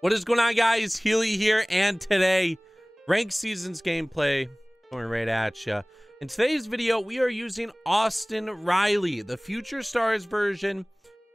What is going on, guys? Healy here, and today, Ranked Seasons gameplay going right at you. In today's video, we are using Austin Riley, the Future Stars version.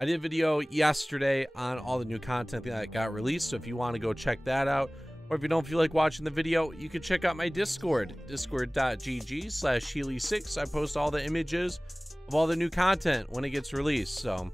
I did a video yesterday on all the new content that got released, so if you want to go check that out, or if you don't feel like watching the video, you can check out my Discord, discord.gg slash Healy6. I post all the images of all the new content when it gets released, so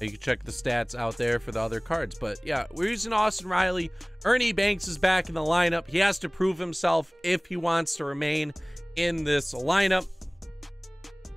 you can check the stats out there for the other cards. But yeah, we're using Austin Riley. Ernie Banks is back in the lineup. He has to prove himself if he wants to remain in this lineup.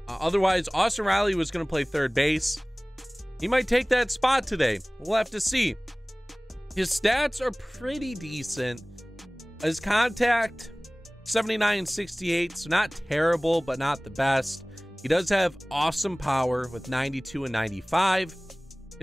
Uh, otherwise, Austin Riley was going to play third base. He might take that spot today. We'll have to see. His stats are pretty decent. His contact, 79 68, so not terrible, but not the best. He does have awesome power with 92 and 95.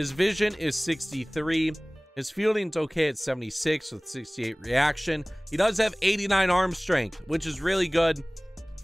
His vision is 63. His fielding's okay at 76 with 68 reaction. He does have 89 arm strength, which is really good.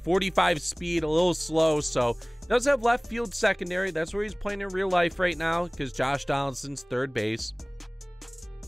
45 speed, a little slow, so he does have left field secondary. That's where he's playing in real life right now because Josh Donaldson's third base.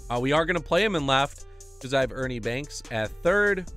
Uh, we are going to play him in left because I have Ernie Banks at third.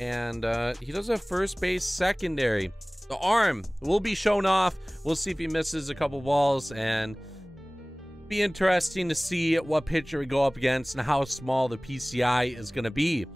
And uh, he does have first base secondary. The arm will be shown off. We'll see if he misses a couple balls and be interesting to see what pitcher we go up against and how small the PCI is going to be.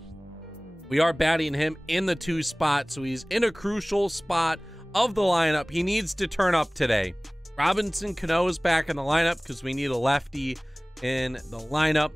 We are batting him in the two spot, so he's in a crucial spot of the lineup. He needs to turn up today. Robinson Cano is back in the lineup because we need a lefty in the lineup.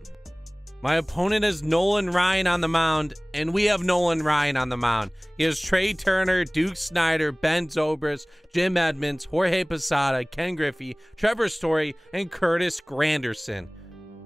My opponent is Nolan Ryan on the mound, and we have Nolan Ryan on the mound. He has Trea Turner, Duke Snider, Ben Zobrist, Jim Edmonds, Jorge Posada, Ken Griffey, Trevor Story, and Curtis Granderson.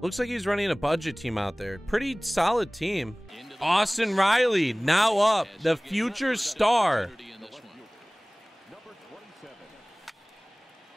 Looks like he's running a budget team out there. Pretty solid team. Austin Riley, now up, the future star.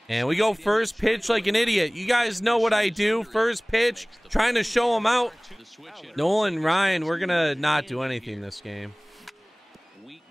And we go first pitch like an idiot. You guys know what I do. First pitch, trying to show him out. Nolan Ryan, we're going to not do anything this game.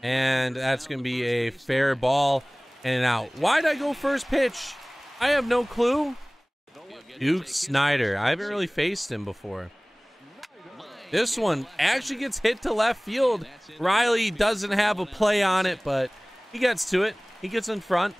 And that's going to be a fair ball and out. Why'd I go first pitch? I have no clue. Duke Snider. I haven't really faced him before. This one actually gets hit to left field. Riley doesn't have a play on it, but he gets to it. He gets in front.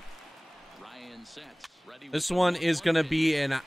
This one is going to be an...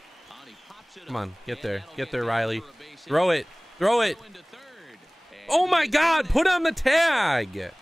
Come on, get there. Get there, Riley. Throw it. Throw it. Oh, my God. Put on the tag.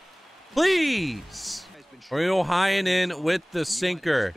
Please. Oreo high and in with the sinker.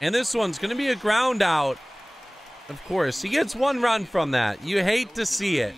And this one's going to be a ground out. Of course, he gets one run from that. You hate to see it.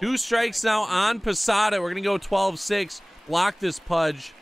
Two strikes now on Posada. We're going to go 12-6. Block this pudge.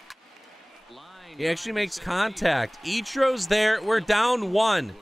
He actually makes contact. Ichiro's there. We're down one.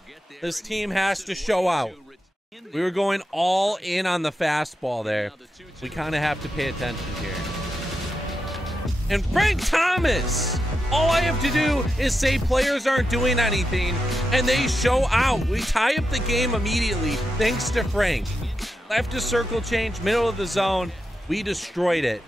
This team has to show out. We were going all in on the fastball there. We kind of have to pay attention here. And Frank Thomas! All I have to do is say players aren't doing anything, and they show out. We tie up the game immediately, thanks to Frank. Left to circle change, middle of the zone. We destroyed it.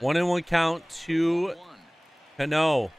One and one count to Cano.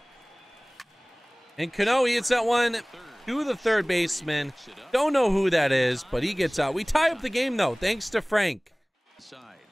And Cano he hits that one to the third baseman. Don't know who that is, but he gets out. We tie up the game, though, thanks to Frank.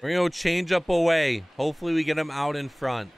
We're going to change up away. Hopefully we get him out in front.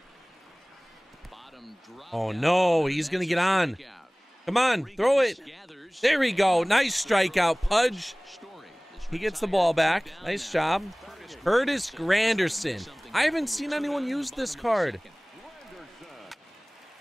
Oh, no. He's going to get on. Come on. Throw it. There we go. Nice strikeout. Pudge. He gets the ball back. Nice job. Curtis Granderson. I haven't seen anyone use this card.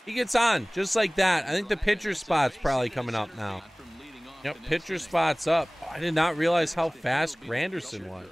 He gets on just like that. I think the pitcher spot's probably coming up now. Yep, pitcher spot's up. Oh, I did not realize how fast Granderson was.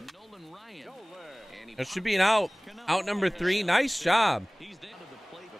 It should be an out. Out number three. Nice job.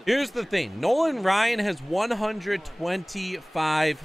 Here's the thing. Nolan Ryan has 125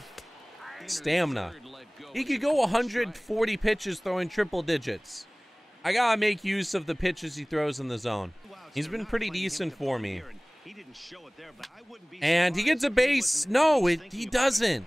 stamina. He could go 140 pitches throwing triple digits. I got to make use of the pitches he throws in the zone. He's been pretty decent for me. And he gets a base. No, it, he doesn't.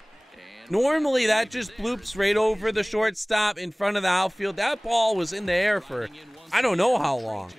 Normally, that just bloops right over the shortstop in front of the outfield. That ball was in the air for I don't know how long.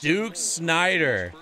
Duke Snider.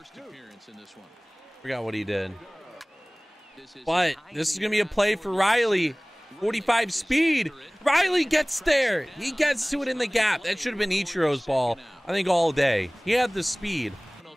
Forgot what he did. But this is going to be a play for Riley. 45 speed. Riley gets there. He gets to it in the gap. That should have been Ichiro's ball, I think, all day. He had the speed.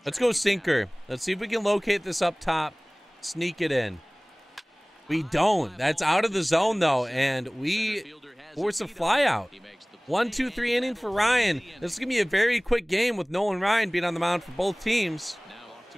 Let's go sinker. Let's see if we can locate this up top. Sneak it in. We don't. That's out of the zone, though, and we force a flyout. One, two, three inning for Ryan. This is going to be a very quick game with Nolan Ryan being on the mound for both teams.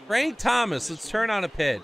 Frank Thomas, let's turn on a pitch.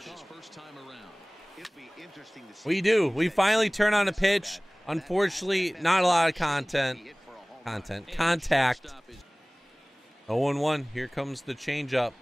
We do. We finally turn on a pitch. Unfortunately, not a lot of content. Content. Contact. 0-1. Here comes the changeup.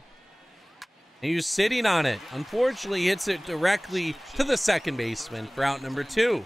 And he's sitting on it. Unfortunately, hits it directly to the second baseman for out number two.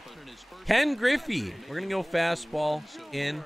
Ken Griffey. We're going to go fastball in.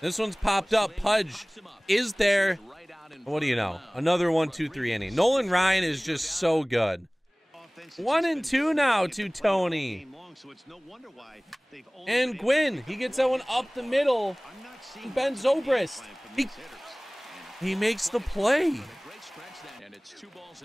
This one's popped up. Pudge is there. What do you know? Another one, two, three inning. Nolan Ryan is just so good. One and two now to Tony. And Gwynn, he gets that one up the middle. Ben Zobrist, he, he makes the play.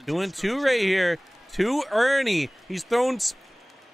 Doing two right here. Two Ernie. He's thrown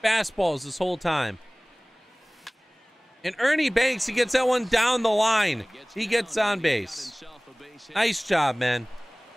fastballs this whole time. And Ernie Banks, he gets that one down the line. He gets on base. Nice job, man.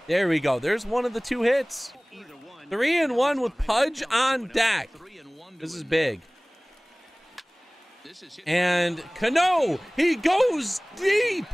There we go. There's one of the two hits. Three and one with Pudge on deck. This is big. And Cano, he goes deep.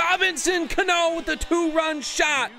Robinson Cano with the two-run shot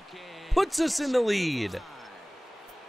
puts us in the lead.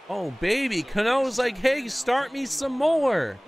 Oh, baby. Cano's like, hey, start me some more.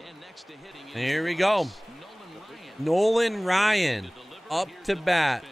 Here we go. Nolan Ryan up to bat.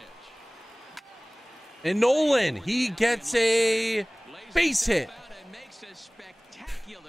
And Nolan, he gets a base hit.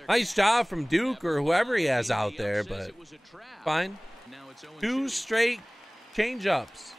Nice job from Duke or whoever he has out there, but fine. Two straight change-ups.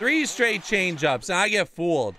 Three straight change-ups, I get fooled.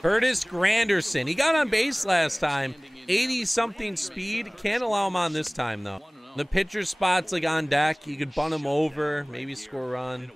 Curtis Granderson. He got on base last time. 80-something speed. Can't allow him on this time, though. The pitcher spot's like on deck. You could bunt him over, maybe score a run.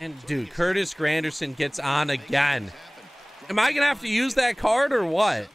And, dude, Curtis Granderson gets on again. Am I going to have to use that card or what?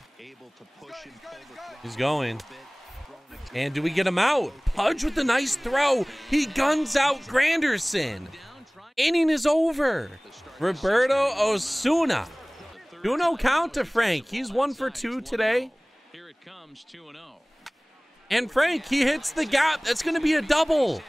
He's going. And do we get him out? Pudge with a nice throw. He guns out Granderson. Inning is over. Roberto Osuna. 2-0 count to Frank. He's one for two today. Here it comes 2-0. And Frank, he hits the gap. That's going to be a double.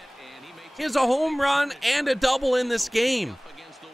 He has a home run and a double in this game.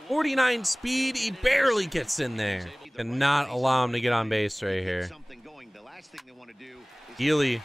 49 speed. He barely gets in there. And not allow him to get on base right here. Healy,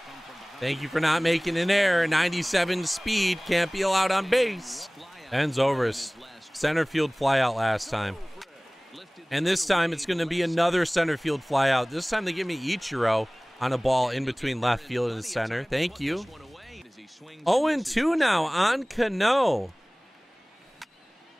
thank you for not making an error. 97 speed. Can't be allowed on base. Ends over. Center field flyout last time. And this time it's going to be another center field flyout. This time they give me Ichiro on a ball in between left field and center. Thank you. 0-2 now on Cano.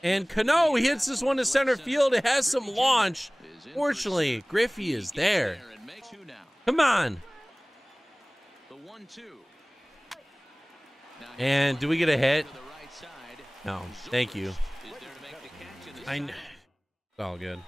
And Cano hits this one to center field. It has some launch. Fortunately, Griffey is there. Come on. And do we get a hit? No. Thank you. I. know. It's all good.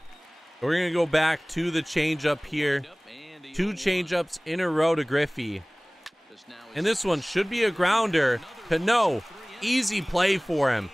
We're gonna go back to the changeup here. Two changeups in a row to Griffey. And this one should be a grounder. Cano, easy play for him.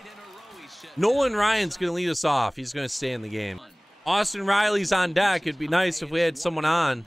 Nolan Ryan's going to lead us off. He's going to stay in the game. Austin Riley's on deck. It'd be nice if we had someone on.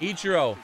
Ichiro.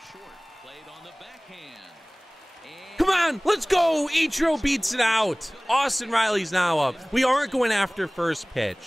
On, let's go. Ichiro beats it out. Austin Riley's now up. We aren't going after first pitch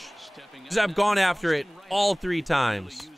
because I've gone after it all three times.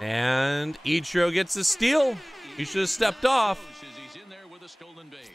And Ichiro gets the steal. He should have stepped off.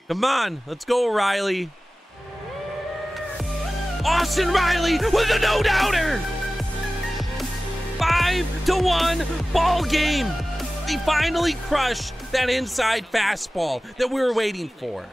Come on, let's go, Riley. Austin Riley with a no-doubter. Five to one ball game. He finally crushed that inside fastball that we were waiting for.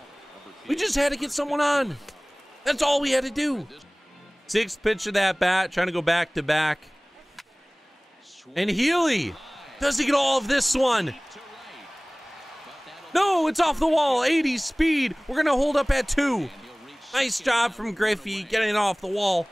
We just had to get someone on. That's all we had to do. Sixth pitch of that bat, trying to go back to back. And Healy does he get all of this one? No, it's off the wall. 80 speed. We're going to hold up at two. Nice job from Griffey getting it off the wall.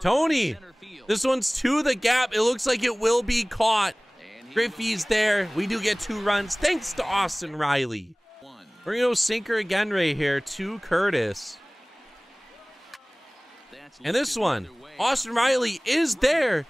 Tony, This one's to the gap. It looks like it will be caught. Griffey's there. We do get two runs thanks to Austin Riley. We're going to go sinker again right here to Curtis. And this one, Austin Riley is there.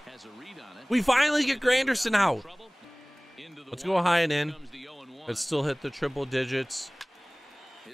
We finally get Granderson out. Let's go high and in. But still hit the triple digits.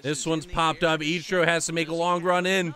This one's popped up. Ichiro has to make a long run in.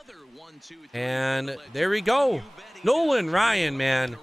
And there we go. Nolan Ryan, man.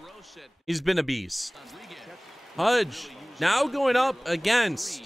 He's been a beast. Pudge now going up against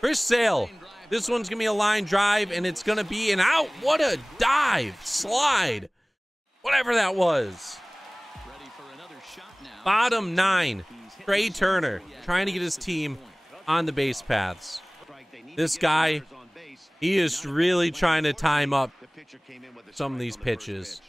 Chris Sale. This one's going to be a line drive, and it's going to be an out. What a dive, slide, whatever that was. Bottom nine, Trea Turner trying to get his team on the base paths. This guy, he is really trying to time up some of these pitches.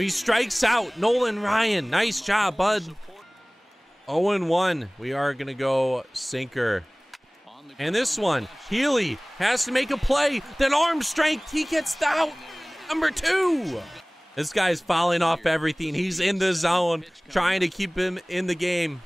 He strikes out Nolan Ryan. Nice job, bud. 0-1. We are going to go sinker. And this one, Healy has to make a play. Then arm strength, he gets out. Number two. This guy's falling off everything. He's in the zone, trying to keep him in the game.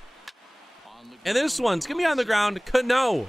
And this one's going to be on the ground. Cano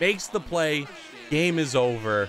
makes the play. Game is over.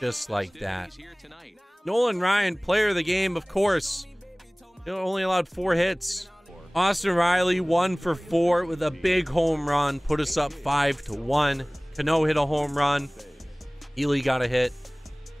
Just like that. Nolan Ryan, player of the game, of course. Only allowed four hits. Austin Riley, one for four with a big home run, put us up five to one. Cano hit a home run. Healy got a hit.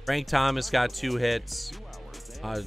Frank Thomas got two hits. Uh,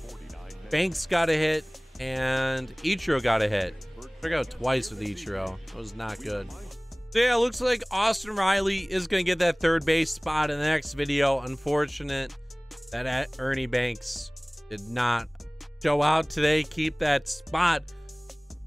Banks got a hit, and Ichiro got a hit. Struck out twice with Ichiro. That was not good. So yeah, looks like Austin Riley is going to get that third base spot in the next video. Unfortunate that Ernie Banks did not show out today, keep that spot.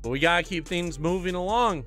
But we got to keep things moving along.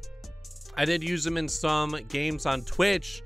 I did use them in some games on Twitch,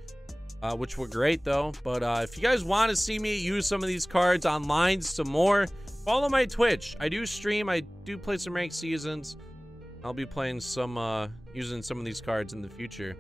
uh, which were great though. But uh, if you guys want to see me use some of these cards online some more, follow my Twitch. I do stream. I do play some ranked seasons. I'll be playing some, uh, using some of these cards in the future.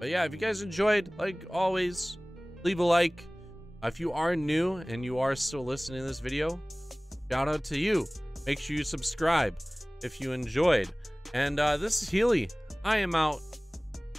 But yeah, if you guys enjoyed, like always, leave a like. If you are new and you are still listening to this video, shout out to you. Make sure you subscribe if you enjoyed. And uh, this is Healy. I am out.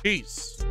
Peace.